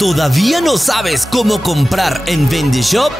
¿Todavía no sabes cómo comprar en Vendeshop?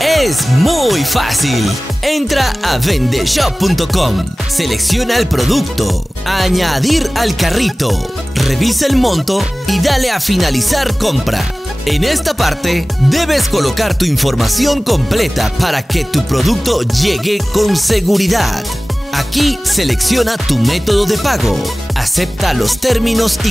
Es muy fácil. Entra a vendeshop.com, selecciona el producto, añadir al carrito, revisa el monto y dale a finalizar compra. En esta parte debes colocar tu información completa para que tu producto llegue con seguridad. Aquí selecciona tu método de pago, acepta los términos y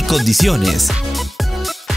condiciones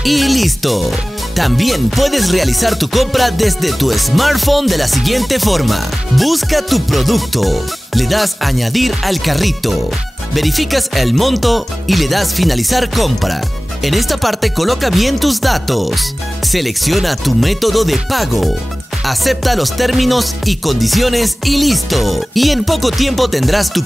y listo. También puedes realizar tu compra desde tu smartphone de la siguiente forma. Busca tu producto, le das añadir al carrito, verificas el monto y le das finalizar compra. En esta parte coloca bien tus datos. Selecciona tu método de pago acepta los términos y condiciones y listo. Y en poco tiempo tendrás tu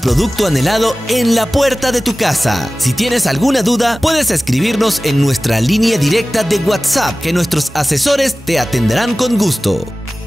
producto anhelado en la puerta de tu casa. Si tienes alguna duda, puedes escribirnos en nuestra línea directa de WhatsApp que nuestros asesores te atenderán con gusto.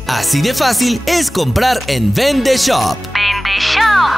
Así de fácil es comprar en Vendeshop. Vendeshop.com